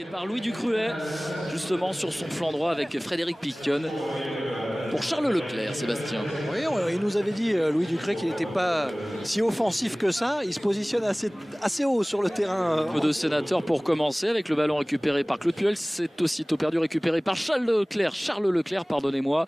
Et par Louis Ducruet, justement sur son flanc droit avec Frédéric Picon. Pour Charles Leclerc, Sébastien. Oui, il nous avait dit, euh, Louis Ducret, qu'il n'était pas si offensif que ça. Il se positionne assez, assez haut sur le terrain. Un peu de sénateur pour commencer avec le ballon récupéré par Claude Puel. C'est aussitôt perdu récupéré par Charles Leclerc. Charles Leclerc, pardonnez-moi.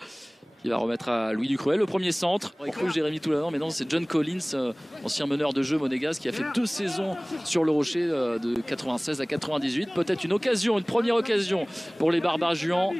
Il va remettre à Louis Ducruel le premier centre. On cru Jérémy Toulanan, mais non, c'est John Collins, euh, ancien meneur de jeu monégasque, qui a fait deux saisons sur le rocher euh, de 96 à 98. Peut-être une occasion, une première occasion pour les barbares juants.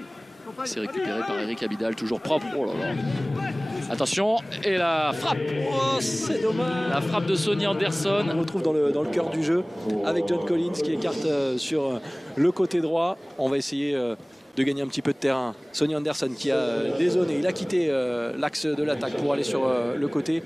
C'est récupéré par Eric Abidal, toujours propre. Oh là là. Attention, et la frappe Oh, c'est dommage La frappe de Sonny Anderson. On retrouve dans le, dans le cœur du jeu avec John Collins qui écarte euh, sur euh, le côté droit. On va essayer euh, de gagner un petit peu de terrain. Sonny Anderson qui a euh, dézonné, il a quitté euh, l'axe de l'attaque pour aller sur euh, le côté.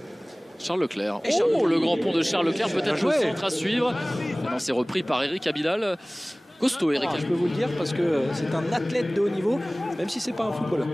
Charles Leclerc. Et Charles- Oh, le grand pont de Charles Leclerc, peut-être le centre à suivre. C'est repris par Eric Abidal. Costaud, Eric Ah, je peux vous le dire parce que c'est un athlète de haut niveau, même si c'est pas un footballeur.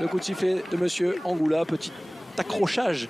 Le coup de sifflet de Monsieur Angoula, petit accrochage.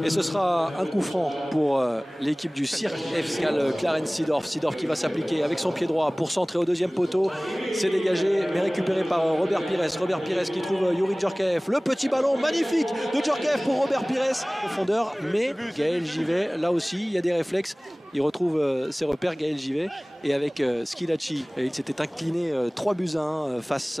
Et ce sera un coup franc pour euh, l'équipe du Cirque Efscal Clarence Sidorf. Sidorf qui va s'appliquer avec son pied droit pour centrer au deuxième poteau. C'est dégagé, mais récupéré par euh, Robert Pires. Robert Pires qui trouve euh, Yuri Djorkaeff. Le petit ballon magnifique de Djorkaeff pour Robert Pires. Profondeur, mais Gaël Givet, là aussi, il y a des réflexes. Il retrouve euh, ses repères, Gaël Givet. Et avec euh, Skilacci, il s'était incliné euh, 3 buts à 1 euh, face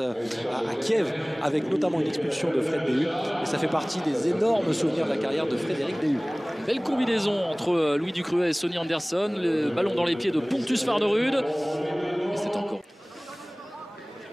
euh, à, à Kiev, avec notamment une expulsion de Fred Béhu. Et ça fait partie des énormes souvenirs de la carrière de Frédéric Béhu. Belle combinaison entre euh, Louis Ducruet et Sonny Anderson. Le ballon dans les pieds de Pontus Farnerud. Et c'est encore.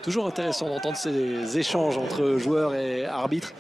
Toujours intéressant d'entendre ces échanges entre joueurs et arbitres.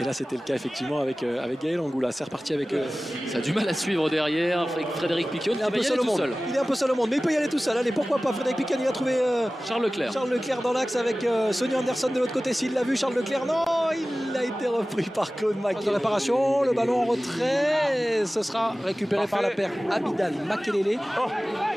Et là, c'était le cas effectivement avec, euh, avec Gaël Angoula. C'est reparti avec. euh, Ça a du mal à suivre derrière. Frédéric Picon il est un peu seul au monde. seul. Il est un peu seul au monde, mais il peut y aller tout seul. Allez, pourquoi pas Frédéric Picon, il a trouvé euh, Charles Leclerc. Charles Leclerc dans l'axe avec euh, Sonny Anderson de l'autre côté. S'il l'a vu, Charles Leclerc, non, il a été repris par Claude Mac. De réparation, le ballon en retrait. Et ce sera récupéré par la paire Abidal Makelele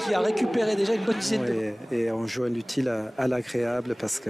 qui a récupéré déjà une bonne dizaine et on joue l'utile à, à l'agréable parce que,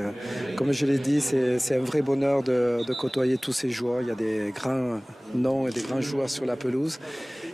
comme je l'ai dit, c'est un vrai bonheur de, de côtoyer tous ces joueurs. Il y a des grands noms et des grands joueurs sur la pelouse.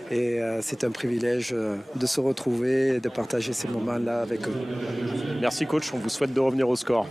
Et euh, c'est un privilège euh, de se retrouver et de partager ces moments-là avec eux. Merci coach, on vous souhaite de revenir au score.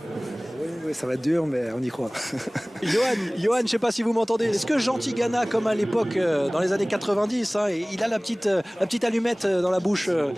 Oui, ça va être dur, mais on y croit. Johan, Johan, je ne sais pas si vous m'entendez. Est-ce que Gentil Ghana, comme à l'époque, euh, dans les années 90, hein, il a la petite, euh, la petite allumette euh, dans la bouche euh,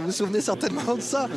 Vous vous souvenez certainement de ça?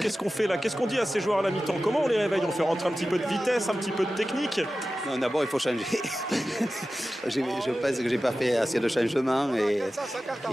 Qu'est-ce qu'on fait là? Qu'est-ce qu'on dit à ces joueurs à la mi-temps? Comment on les réveille? On fait rentrer un petit peu de vitesse, un petit peu de technique? Non, D'abord, il faut changer. Je pense que j'ai pas fait assez de changements et,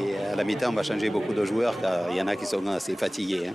et à la mi-temps, on va changer beaucoup de joueurs car il y en a qui sont assez fatigués. hein.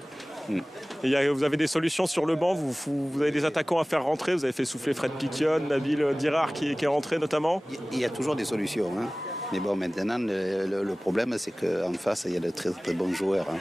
Vous avez des solutions sur le banc, vous, avez des attaquants à faire rentrer, vous avez fait souffler Fred Piquion, Nabil Dirard qui, est rentré notamment. Il- y a toujours des solutions. hein. Mais bon, maintenant, le problème, c'est qu'en face, il y a de très, très bons joueurs. hein.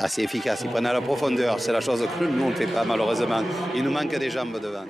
Assez efficaces. Ils prennent à la profondeur. C'est la chose que nous, on ne fait pas malheureusement. Il nous manque des jambes devant.